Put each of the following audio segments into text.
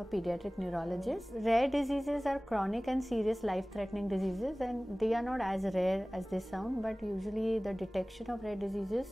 a pediatric neurologist. Rare diseases are chronic and serious life threatening diseases, and they are not as rare as they sound, but usually the detection of rare diseases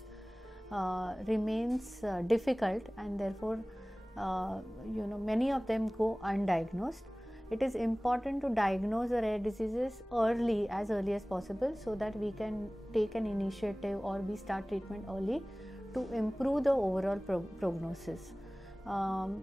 uh, remains uh, difficult, and therefore, uh, you know, many of them go undiagnosed. It is important to diagnose the rare diseases early, as early as possible, so that we can take an initiative or we start treatment early to improve the overall pro- prognosis. Um,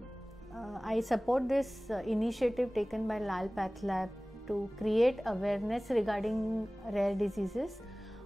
uh, I support this uh, initiative taken by Lal Path Lab to create awareness regarding rare diseases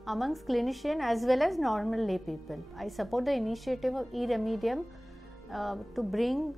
amongst clinicians as well as normal lay people. I support the initiative of eRemedium uh, to bring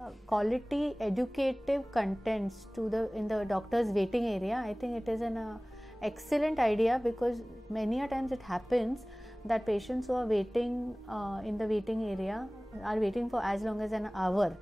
uh, quality educative contents to the in the doctor's waiting area. I think it is an uh, excellent idea because many a times it happens that patients who are waiting uh, in the waiting area are waiting for as long as an hour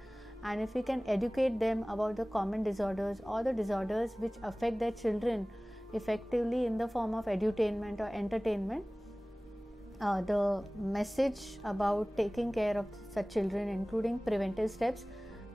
and if we can educate them about the common disorders or the disorders which affect their children effectively in the form of edutainment or entertainment uh, the message about taking care of such children including preventive steps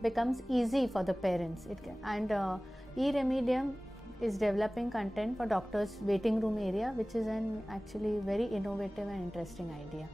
becomes easy for the parents. It can, and uh, e-remedium is developing content for doctors waiting room area which is an actually very innovative and interesting idea.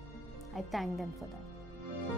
I thank them for that